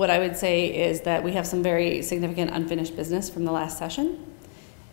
what I would say is that we have some very significant unfinished business from the last session.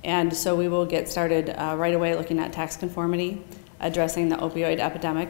And so we will get started uh, right away looking at tax conformity, addressing the opioid epidemic,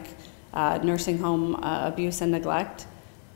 uh, nursing home uh, abuse and neglect,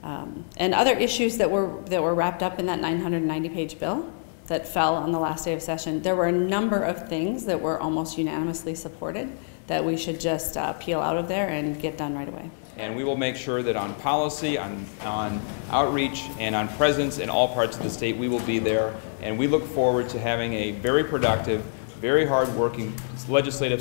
um, and other issues that were, that were wrapped up in that 990-page bill that fell on the last day of session. There were a number of things that were almost unanimously supported that we should just uh, peel out of there and get done right away. And we will make sure that on policy, on, on outreach, and on presence in all parts of the state, we will be there. And we look forward to having a very productive, very hard-working legislative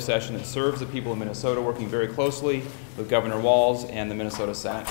session that serves the people of Minnesota, working very closely with Governor Walz and the Minnesota Senate.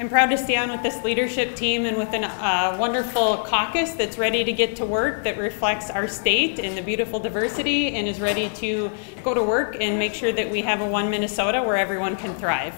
I'm proud to stay on with this leadership team and with a uh, wonderful caucus that's ready to get to work, that reflects our state and the beautiful diversity, and is ready to go to work and make sure that we have a one Minnesota where everyone can thrive.